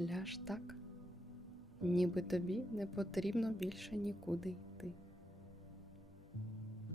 ляж так, ніби тобі не потрібно більше нікуди йти.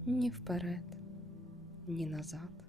Ні вперед, ні назад.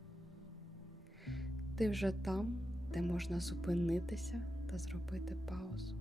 Ти вже там, де можна зупинитися та зробити паузу.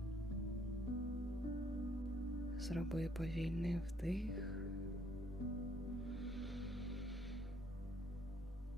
Зроби повільний вдих.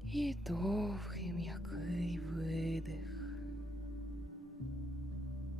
І довгий м'який видих.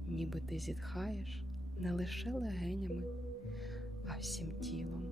Ніби ти зітхаєш не лише легенями, а всім тілом.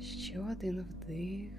Ще один вдих.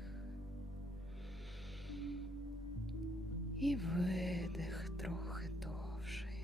І видих трохи довший.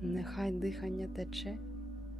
Нехай дихання тече,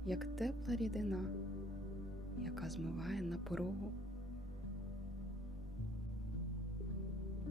як тепла рідина, яка змиває напругу.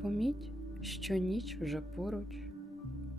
Поміть, що ніч вже поруч,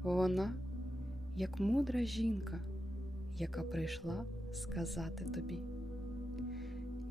вона, як мудра жінка, яка прийшла сказати тобі.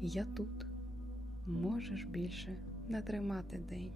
Я тут можеш більше не тримати день.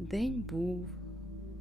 День був,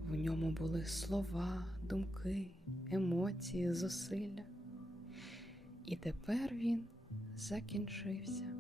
в ньому були слова, думки, емоції, зусилля. І тепер він закінчився.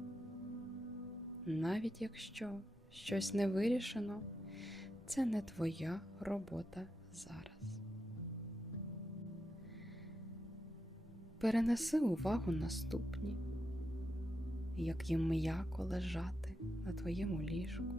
Навіть якщо щось не вирішено, це не твоя робота зараз. Перенеси увагу наступні, як їм м'яко лежати на твоєму ліжку.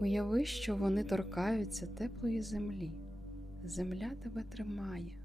Уяви, що вони торкаються теплої землі. Земля тебе тримає,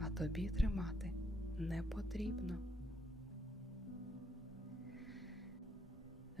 а тобі тримати не потрібно.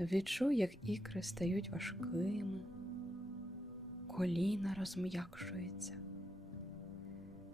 Відчуй, як ікри стають важкими, коліна розм'якшуються,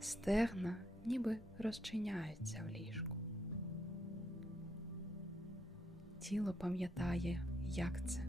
стегна ніби розчиняються в ліжку. Тіло пам'ятає, як це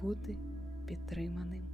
бути підтриманим.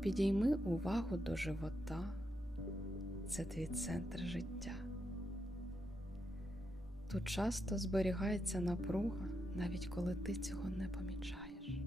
Підійми увагу до живота, це твій центр життя. Тут часто зберігається напруга, навіть коли ти цього не помічаєш.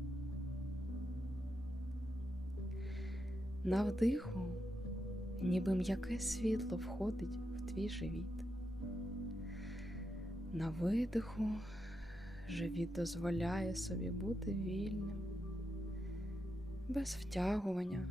На вдиху, ніби м'яке світло входить в твій живіт. На видиху живіт дозволяє собі бути вільним, без втягування,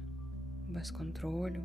без контролю.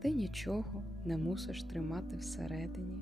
Ти нічого не мусиш тримати всередині.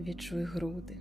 Відчуй груди,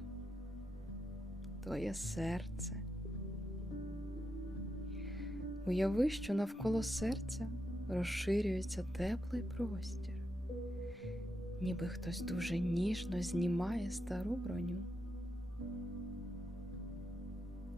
твоє серце. Уяви, що навколо серця розширюється теплий простір, ніби хтось дуже ніжно знімає стару броню.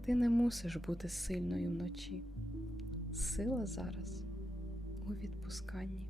Ти не мусиш бути сильною вночі. Сила зараз у відпусканні.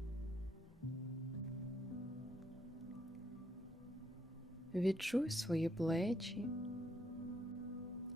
Відчуй свої плечі,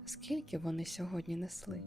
скільки вони сьогодні несли.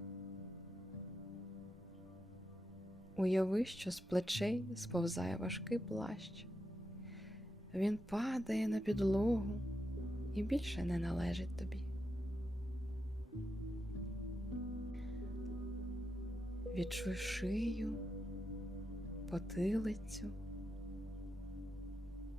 Уяви, що з плечей сповзає важкий плащ. Він падає на підлогу і більше не належить тобі. Відчуй шию, потилицю.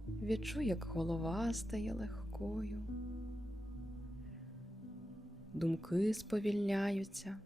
Відчуй, як голова стає легкою, думки сповільняються,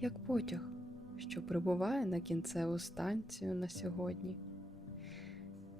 як потяг, що прибуває на кінцеву станцію на сьогодні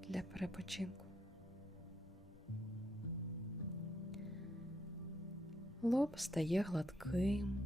для перепочинку. Лоб стає гладким,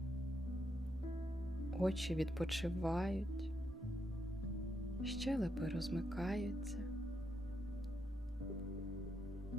очі відпочивають, щелепи розмикаються,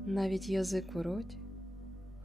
навіть язик у роті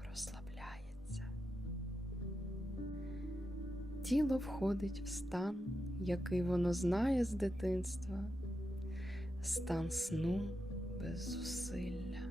розслабляється. Тіло входить в стан, який воно знає з дитинства, стан сну без зусилля.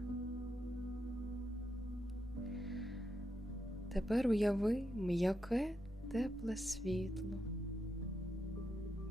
Тепер уяви м'яке тепле світло.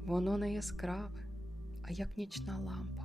Воно не яскраве, а як нічна лампа.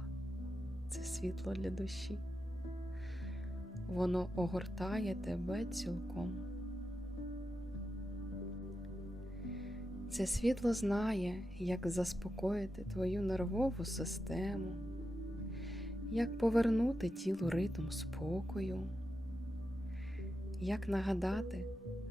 це світло для душі. Воно огортає тебе цілком. Це світло знає, як заспокоїти твою нервову систему, як повернути тілу ритм спокою, як нагадати,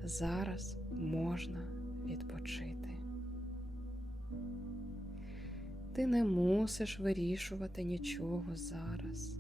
зараз можна відпочити. Ти не мусиш вирішувати нічого зараз.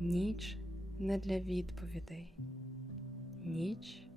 Ніч не для відповідей, ніч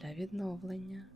для відновлення.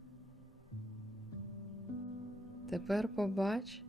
Тепер побач,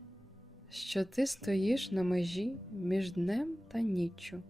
що ти стоїш на межі між днем та ніччю.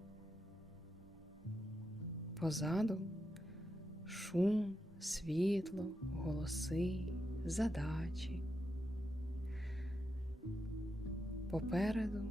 Позаду шум, світло, голоси, задачі. Попереду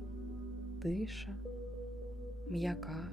тиша, м'яка,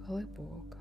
глибока.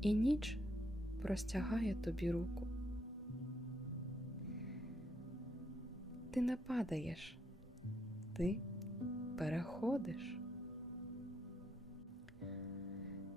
І ніч простягає тобі руку. Ти не падаєш, ти переходиш.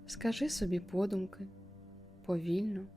Скажи собі подумки повільно,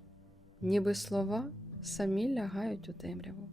ніби слова самі лягають у темряву.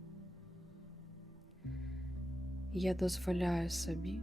Я дозволяю собі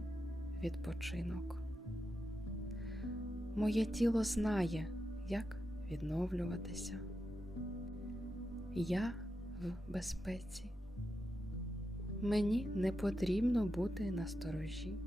відпочинок. Моє тіло знає, як відновлюватися. Я в безпеці. Мені не потрібно бути на сторожі.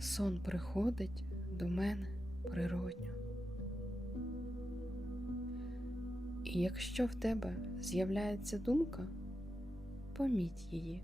Сон приходить до мене природньо. І якщо в тебе з'являється думка, поміть її.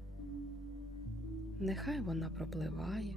Нехай вона пропливає,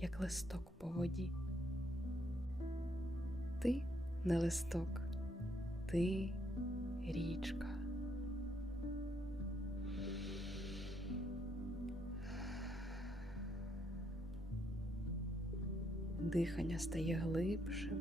як листок по воді. Ти не листок, ти річка. Дихання стає глибшим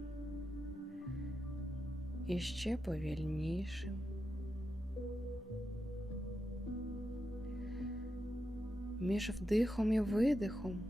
і ще повільнішим. Між вдихом і видихом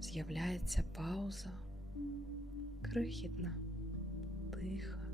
з'являється пауза, крихітна, тиха.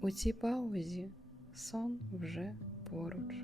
У цій паузі сон вже поруч.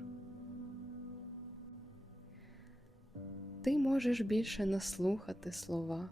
Ти можеш більше не слухати слова,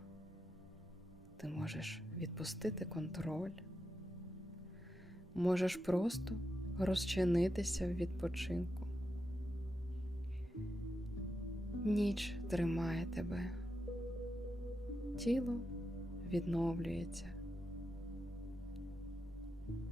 ти можеш відпустити контроль, можеш просто розчинитися в відпочинку. Ніч тримає тебе, тіло відновлюється,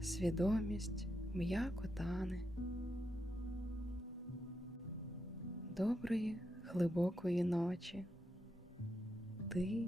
свідомість м'яко тане. Доброї глибокої ночі. Ти